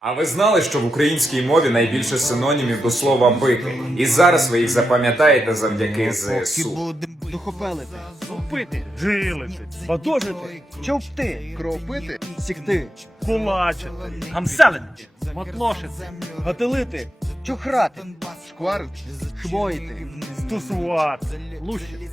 А ви знали, що в українській мові найбільше синонімів до слова бити? І зараз ви їх запам'ятаєте завдяки ЗСУ. Духопелити, Купити, жилити, бадожити, човти, Кропити, сікти, кулачити, гамселити, мотлошити, гателити, чухрати, шкварити, швоїти, стусувати, лущити.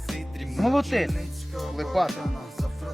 молотити. липати.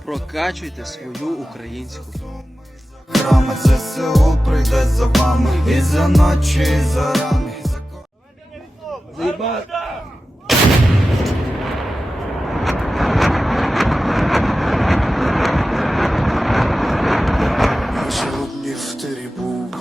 Прокачуйте свою українську. Храми ЗСУ прийде за вами. І за ночі, і за рани Заїбати. Сьогодні в тирі був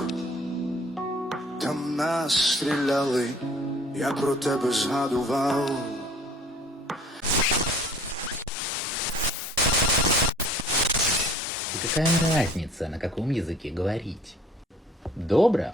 Там нас стріляли. Я про тебе згадував какая разница, на каком языке говорить? Добре.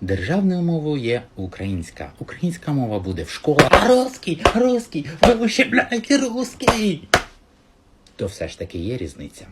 Державною мовою є українська. Українська мова буде в школах. Русський, русський, ви ущемляєте русський. То все ж таки є різниця.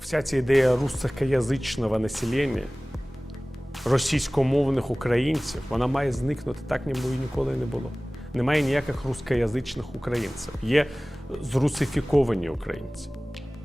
Вся ця ідея русскоязичного населення, російськомовних українців, вона має зникнути так, ніби і ніколи не було. Немає ніяких русскоязичних українців. Є зрусифіковані українці.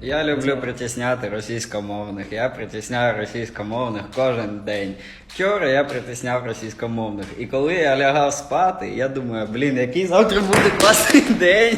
Я люблю притісняти російськомовних. Я притісняю російськомовних кожен день. Вчора я притісняв російськомовних. І коли я лягав спати, я думаю, блін, який завтра буде класний день.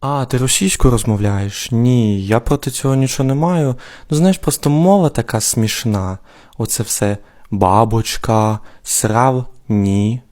А, ти російською розмовляєш? Ні, я проти цього нічого не маю. Ну знаєш, просто мова така смішна. Оце все бабочка, срав, ні.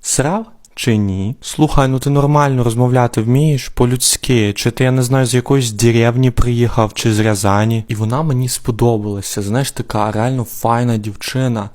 Срав чи ні? Слухай, ну ти нормально розмовляти вмієш по-людськи, чи ти, я не знаю, з якоїсь деревні приїхав, чи з Рязані. І вона мені сподобалася. Знаєш, така реально файна дівчина.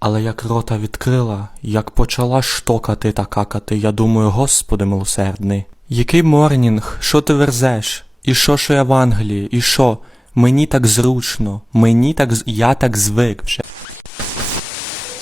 Але як рота відкрила, як почала штокати та какати, я думаю, господи милосердний. Який морнінг? Що ти верзеш? І що, що я в Англії? І що? Мені так зручно, мені так я так звик вже.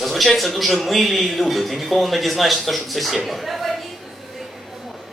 Зазвичай це дуже милі люди. Ти ніколи не дізнаєшся, що це сєпари.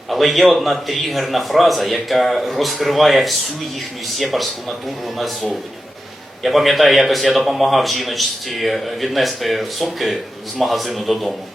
Але є одна тригерна фраза, яка розкриває всю їхню сєпарську натуру назовні. Я пам'ятаю, якось я допомагав жіночці віднести сумки з магазину додому.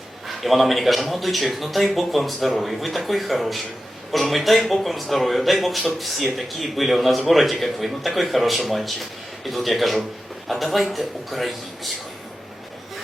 І вона мені каже, молодой человек, ну дай Бог вам здоров'я, ви такий хороший. Боже мой, дай Бог вам здоров'я, дай Бог, щоб всі такі були у нас в городі, як ви. Ну такий хороший мальчик. І тут я кажу, а давайте українською.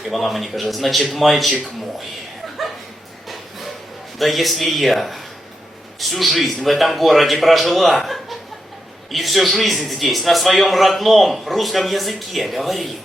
И она мне каже, значит, мальчик мой. Да если я всю жизнь в этом городе прожила, и всю жизнь здесь на своем родном русском языке говорила,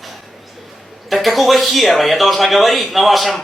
так какого хера я должна говорить на вашем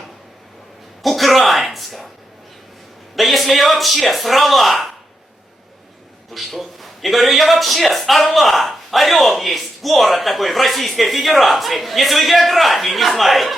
украинском? Да если я вообще срала! Вы что? Я говорю, я вообще с Орла. Орел есть город такой в Российской Федерации. Если вы географии не знаете.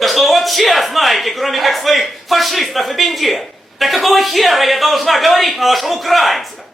Да что вы вообще знаете, кроме как своих фашистов и бендер? Да какого хера я должна говорить на вашем украинском?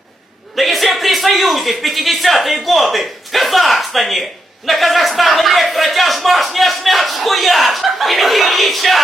Да если я при Союзе в 50-е годы в Казахстане на Казахстан электротяжмаш не ошмят шкуяш имени Ильича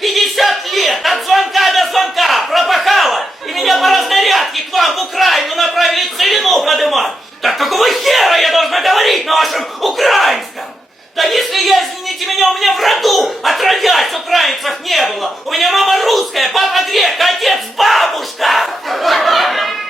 50 лет от звонка до звонка пропахала и меня по разнарядке к вам в Украину направили целину подымать. Так какого хера я должна говорить на вашем украинском? Да если я, извините меня, у меня в роду отродясь украинцев не было. У меня мама русская, папа грек, отец бабушка.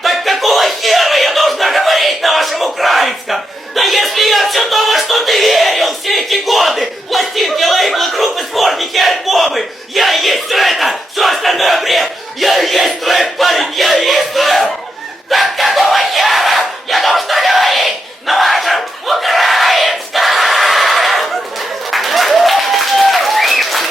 Так какого хера я должна говорить на вашем украинском?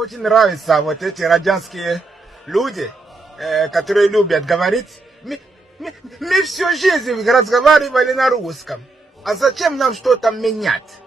очень нравятся вот эти радянские люди, э, которые любят говорить. Мы, мы- мы всю жизнь разговаривали на русском. А зачем нам что-то менять?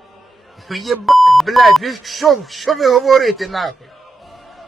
Ну, Єбать, блядь, ви що, що ви говорите нахуй?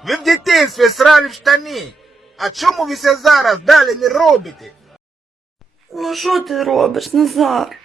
Ви в дитинстві срали в штани. А чому ви це зараз далі не робите? Ну що ти робиш, Назар?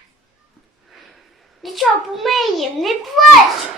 Нічого, помиє, не плач.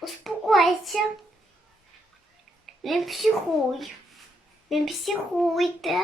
Успокойся. Не психуй. Не психуйте.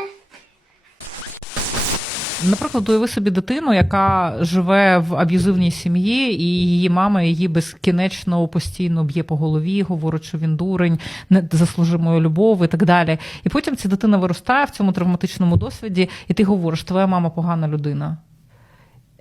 Наприклад, уяви собі дитину, яка живе в аб'юзивній сім'ї, і її мама її безкінечно постійно б'є по голові, говорить, що він дурень, не заслужив мою любов і так далі. І потім ця дитина виростає в цьому травматичному досвіді, і ти говориш, твоя мама погана людина.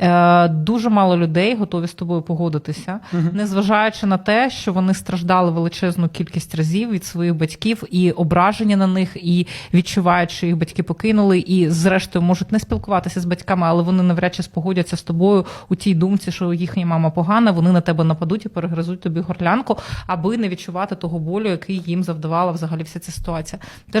Е, Дуже мало людей готові з тобою погодитися, незважаючи на те, що вони страждали величезну кількість разів від своїх батьків і ображені на них, і відчувають, що їх батьки покинули, і зрештою можуть не спілкуватися з батьками, але вони навряд чи спогодяться з тобою у тій думці, що їхня мама погана, вони на тебе нападуть і перегризуть тобі горлянку, аби не відчувати того болю, який їм завдавала взагалі вся ця ситуація. Те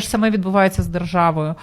ж саме відбувається з державою.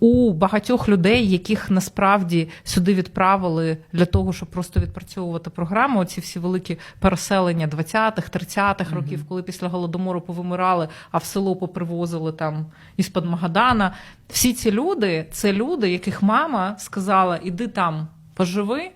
У багатьох людей, яких насправді сюди відправили для того, щоб просто відпрацьовувати програму, оці всі великі переселення 20-х, 30-х років, коли після голодомору повимирали, а в село попривозили там із-під Магадана. Всі ці люди це люди, яких мама сказала: іди там, поживи.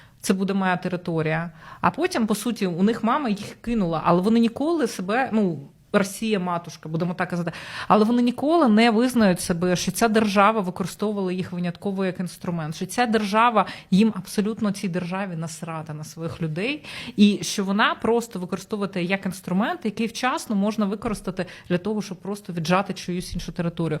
Це буде моя територія. А потім, по суті, у них мама їх кинула, але вони ніколи себе, ну. Росія матушка, будемо так казати, але вони ніколи не визнають себе, що ця держава використовувала їх винятково як інструмент, що ця держава їм абсолютно цій державі насрати на своїх людей, і що вона просто використовує як інструмент, який вчасно можна використати для того, щоб просто віджати чиюсь іншу територію.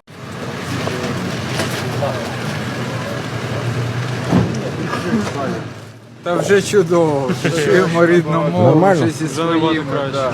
Та вже чудово, чуємо рідну мову, зі своїми, да.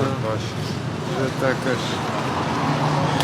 Вже так аж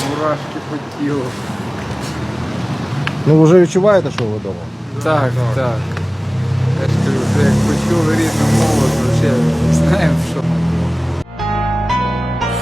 мурашки по тілу. Ну, вже відчуваєте, що ви вдома? Так, так. Я ж кажу, вже як почули рідну мову, то вже знаємо, що ми.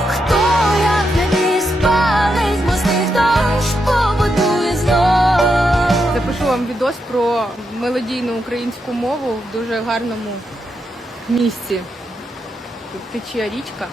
Хто як не міг спалить мостих дощ, побудує знов. Запишу вам відос про мелодійну українську мову в дуже гарному місці. Тут тече річка.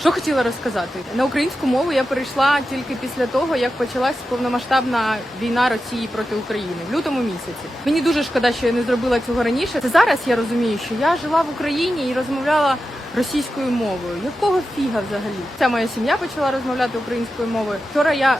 Що хотіла розказати? На українську мову я перейшла тільки після того, як почалась повномасштабна війна Росії проти України в лютому місяці. Мені дуже шкода, що я не зробила цього раніше. Це зараз я розумію, що я жила в Україні і розмовляла російською мовою. Якого фіга взагалі? Ця моя сім'я почала розмовляти українською мовою. Вчора я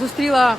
зустріла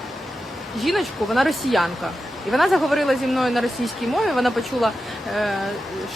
жіночку, вона росіянка. І вона заговорила зі мною на російській мові. Вона почула, е,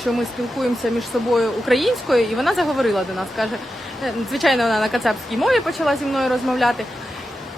що ми спілкуємося між собою українською, і вона заговорила до нас. каже, е, звичайно, вона на кацапській мові почала зі мною розмовляти.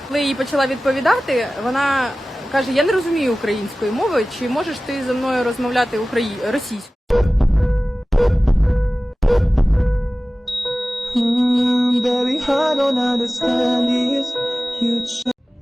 Коли їй почала відповідати, вона каже: Я не розумію української мови, чи можеш ти зі мною розмовляти украї... російською?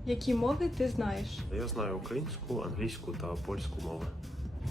Які мови ти знаєш? Я знаю українську, англійську та польську мови.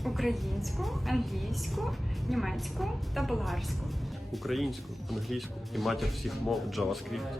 Українську, англійську, німецьку та болгарську. Українську, англійську і матір всіх мов JavaScript.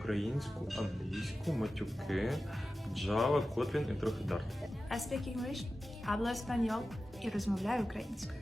Українську, англійську, матюки, Java, Kotlin і трохи Dart. I speak English, hablo español і розмовляю українською.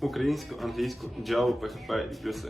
Українську, англійську, Java, PHP і плюси.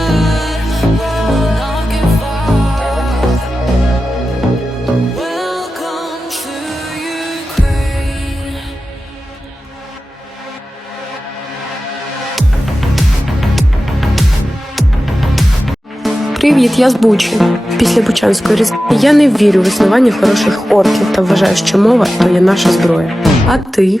Привіт, я з Бучі. Після Бучанської різни я не вірю в існування хороших орків та вважаю, що мова то є наша зброя. А ти?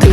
Ти?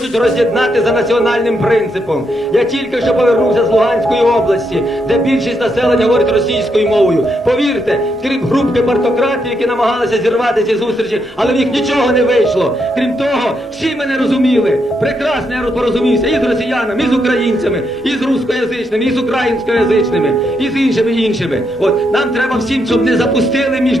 Хочуть роз'єднати за національним принципом. Я тільки що повернувся з Луганської області, де більшість населення говорить російською мовою. Повірте, крім групки партократів, які намагалися зірвати ці зустрічі, але в них нічого не вийшло. Крім того, всі мене розуміли. Прекрасно я порозумівся і з росіянами, і з українцями, і з рускоязичними, і з українськоязичними, і з іншими іншими. От нам треба всім, щоб не запустили між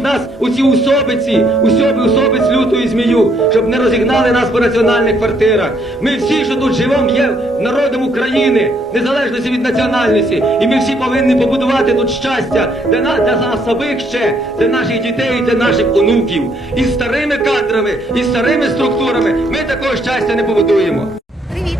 нас у ці усобиці, усьоби усобиць лютої змію, щоб не розігнали нас по національних квартирах. Ми всі, що тут живемо, є народом України, незалежно від національності, і ми всі повинні побудувати тут щастя для нас, для нас самих ще, для наших дітей, для наших онуків. І старими кадрами, і старими структурами ми такого щастя не побудуємо. Привіт!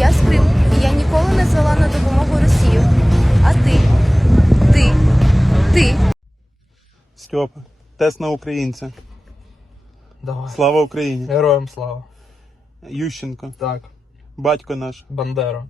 Я з Криму, і я ніколи не звела на допомогу Росію. А ти? Ти? Ти? Стьопа, тест на українця. Давай. Слава Україні! Героям слава. Ющенко. Так. Батько наш. Бандера.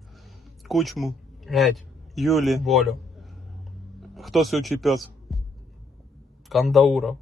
Кучму. Геть. Юлі. Волю. Хто сучий пес? Кандауров.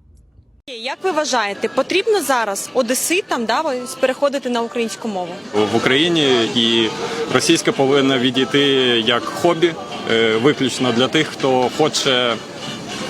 Як ви вважаєте, потрібно зараз одеситам да, ось переходити на українську мову? в Україні, і російська повинна відійти як хобі, е, виключно для тих, хто хоче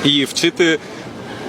її вчити.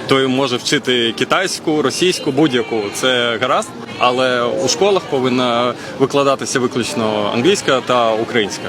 Той може вчити китайську, російську, будь-яку. Це гаразд, але у школах повинна викладатися виключно англійська та українська.